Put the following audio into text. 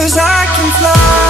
Cause I can fly,